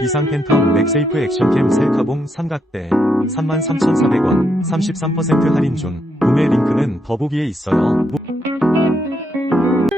비상 팬텀 맥세이프 액션캠 셀카봉 삼각대 33,400원 33% 할인 중 구매 링크는 더보기에 있어요.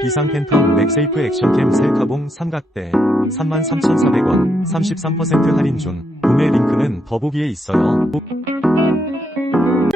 비상 팬텀 맥세이프 액션캠 셀카봉 삼각대 33,400원 33% 할인 중 구매 링크는 더보기에 있어요.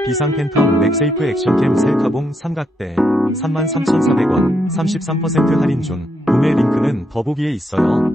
비상 팬텀 맥세이프 액션캠 셀카봉 삼각대 33,400원 33% 할인 중 구매 링크는 더보기에 있어요.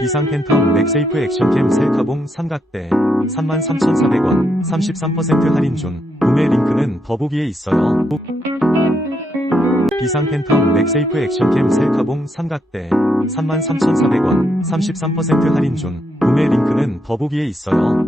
비상 팬텀 맥세이프 액션캠 셀카봉 삼각대 33,400원 33% 할인 중 구매 링크는 더보기에 있어요. 비상 팬텀 맥세이프 액션캠 셀카봉 삼각대 33,400원 33% 할인 중 구매 링크는 더보기에 있어요.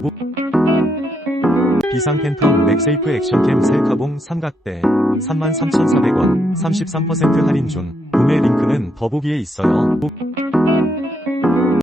비상 팬텀 맥세이프 액션캠 셀카봉 삼각대 33,400원 33% 할인 중 구매 링크는 더보기에 있어요.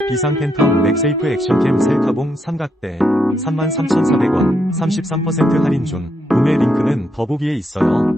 비상 팬텀 맥세이프 액션캠 셀카봉 삼각대 33,400원 33% 할인 중 구매 링크는 더보기에 있어요.